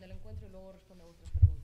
del encuentro y luego respondo a vuestras preguntas.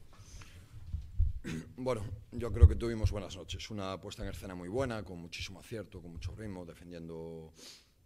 Bueno, yo creo que tuvimos buenas noches. Una puesta en escena muy buena, con muchísimo acierto, con mucho ritmo, defendiendo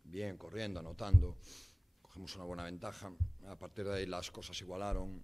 bien, corriendo, anotando. Cogimos una buena ventaja. A partir de ahí las cosas igualaron.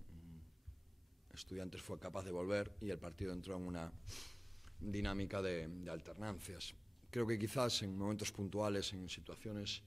Estudiantes fue capaz de volver y el partido entró en una dinámica de, alternancias. Creo que quizás en momentos puntuales, en situaciones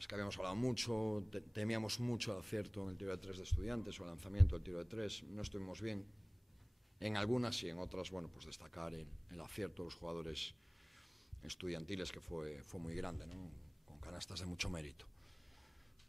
es que habíamos hablado mucho, temíamos mucho el acierto en el tiro de tres de estudiantes o el lanzamiento del tiro de tres, no estuvimos bien, en algunas y en otras, bueno, pues destacar el, acierto de los jugadores estudiantiles, que fue, fue muy grande, ¿no? con canastas de mucho mérito.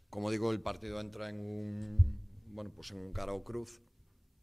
Como digo, el partido entra en un, bueno, pues en un cara o cruz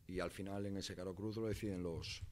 y al final en ese cara o cruz lo deciden los,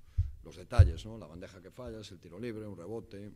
los detalles, ¿no? la bandeja que fallas, el tiro libre, un rebote,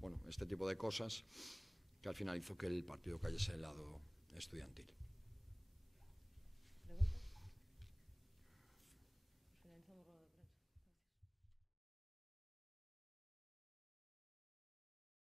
bueno, este tipo de cosas que al final hizo que el partido cayese del lado estudiantil.